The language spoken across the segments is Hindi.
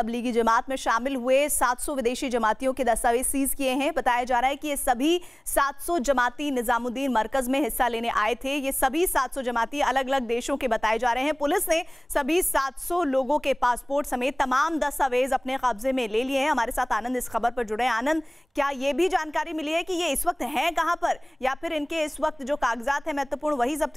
तबलीगी जमात में शामिल हुए 700 विदेशी जमातियों के दस्तावेज़ सीज किए हैं। बताया जा रहा है कि ये सभी 700 जमाती निजामुद्दीन मरकज में हिस्सा लेने आए थे। ये सभी 700 जमाती अलग अलग देशों के बताए जा रहे हैं। पुलिस ने सभी 700 लोगों के पासपोर्ट समेत तमाम दस्तावेज़ अपने कब्जे में ले लिए हैं। हमारे साथ आनंद इस खबर पर जुड़े आनंद, क्या ये भी जानकारी मिली है कि ये इस वक्त हैं कहाँ पर? या फिर इनके इस वक्त जो कागजात है महत्वपूर्ण वही जब्त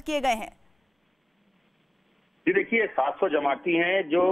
किए गए हैं? जी देखिए 700 जमाती हैं जो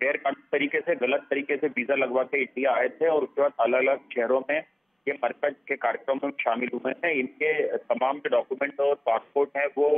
गैर कानूनी तरीके से, गलत तरीके से वीज़ा लगवा के इंडिया आए थे और उसके बाद अलग अलग शहरों में ये मरकज के कार्यक्रम में शामिल हुए हैं। इनके तमाम जो डॉक्यूमेंट और पासपोर्ट हैं, वो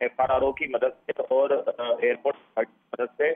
एफआरआरओ की मदद से और एयरपोर्ट की मदद से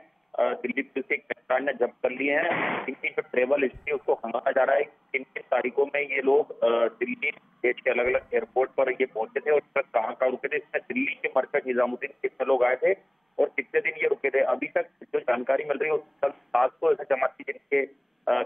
दिल्ली पुलिस के कप्तान ने जब्त कर लिए हैं। इनकी जो ट्रेवल हिस्ट्री उसको खंगाला जा रहा है किन किन तारीखों में ये लोग दिल्ली देश के अलग अलग एयरपोर्ट पर ये पहुँचे थे और तक कहाँ कहाँ रुके थे। इसमें दिल्ली के मरकज निजामुद्दीन कितने लोग आए थे और कितने दिन ये रुके थे? अभी तक जो जानकारी मिल रही है सब सात सौ ऐसे जमाती जिनके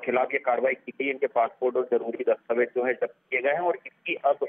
खिलाफ ये कार्रवाई की गई इनके पासपोर्ट और ज़रूरी दस्तावेज़ जो है जब्त किए गए हैं और इसकी अब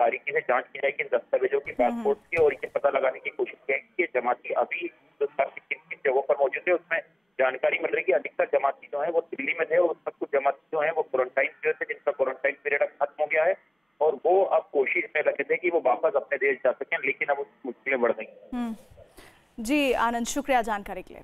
बारीकी से जाँच की जाएगी इन दस्तावेजों की पासपोर्ट की और ये पता लगाने की कोशिश की कि जमाती अभी जो किन किन जगहों पर मौजूद है उसमें जानकारी मिल रही है कि अधिकतर जमाती जो है वो दिल्ली में थे और उसमें कुछ जमाती जो है वो क्वारंटाइन पीरियड थे जिनका क्वारंटाइन पीरियड अब खत्म हो गया है और वो अब कोशिश में लगे थे कि वो वापस अपने देश जा सकें लेकिन अब उसकी मुश्किलें बढ़ गई। जी आनंद शुक्रिया जानकारी के लिए।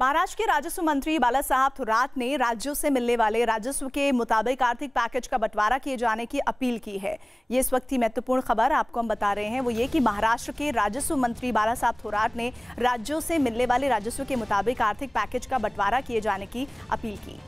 महाराष्ट्र के राजस्व मंत्री बाला साहब थुरात ने राज्यों से मिलने वाले राजस्व के मुताबिक आर्थिक पैकेज का बंटवारा किए जाने की अपील की है। ये इस वक्त की महत्वपूर्ण खबर आपको हम बता रहे हैं, वो ये कि महाराष्ट्र के राजस्व मंत्री बाला साहब थोराट ने राज्यों से मिलने वाले राजस्व के मुताबिक आर्थिक पैकेज का बंटवारा किए जाने की अपील की।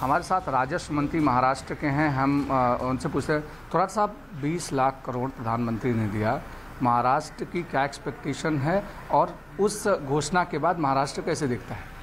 हमारे साथ राजस्व मंत्री महाराष्ट्र के हैं। हम उनसे पूछते हैं थोड़ा साहब, बीस लाख करोड़ प्रधानमंत्री ने दिया। महाराष्ट्र की क्या एक्सपेक्टेशन है और उस घोषणा के बाद महाराष्ट्र कैसे दिखता है?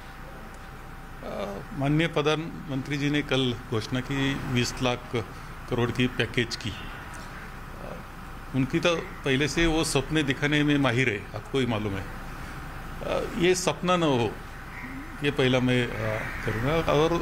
माननीय प्रधानमंत्री जी ने कल घोषणा की 20 लाख करोड़ की पैकेज की। उनकी तो पहले से वो सपने दिखाने में माहिर है, आपको ही मालूम है। ये सपना न हो, ये पहला मैं करूँगा। और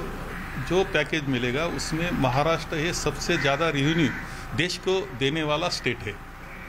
जो पैकेज मिलेगा, उसमें महाराष्ट्र है सबसे ज़्यादा रेवेन्यू देश को देने वाला स्टेट है।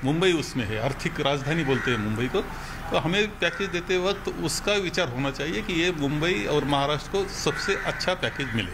मुंबई उसमें है। आर्थिक राजधानी बोलते हैं मुंबई को। तो हमें पैकेज देते वक्त उसका विचार होना चाहिए कि ये मुंबई और महाराष्ट्र को सबसे अच्छा पैकेज मिले।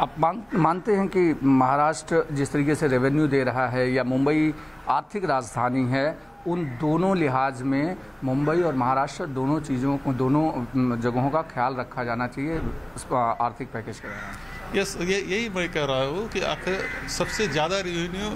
आप मान, मानते हैं कि महाराष्ट्र जिस तरीके से रेवेन्यू दे रहा है या मुंबई आर्थिक राजधानी है उन दोनों लिहाज में मुंबई और महाराष्ट्र दोनों चीज़ों को दोनों जगहों का ख्याल रखा जाना चाहिए उसको आर्थिक पैकेज के दौरान। यस ये, यही मैं कह रहा हूँ कि आखिर सबसे ज़्यादा रेवेन्यू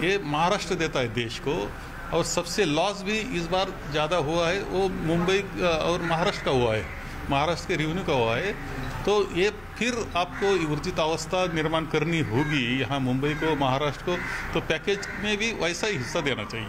ये महाराष्ट्र देता है देश को और सबसे लॉस भी इस बार ज़्यादा हुआ है, वो मुंबई और महाराष्ट्र का हुआ है। महाराष्ट्र के रेवेन्यू का हुआ है। तो ये फिर आपको ऊर्जित अवस्था निर्माण करनी होगी यहाँ मुंबई को, महाराष्ट्र को। तो पैकेज में भी वैसा ही हिस्सा देना चाहिए।